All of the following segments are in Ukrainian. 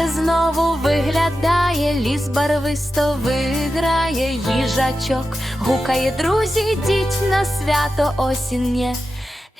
сонце знову виглядає, ліс барвисто виграє, їжачок, гукає друзі, йдіть на свято осіннє,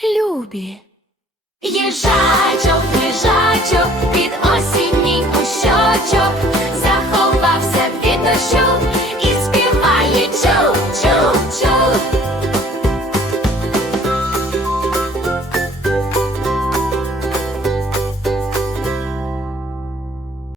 любі. Їжачок, їжачок, під осінній кущочок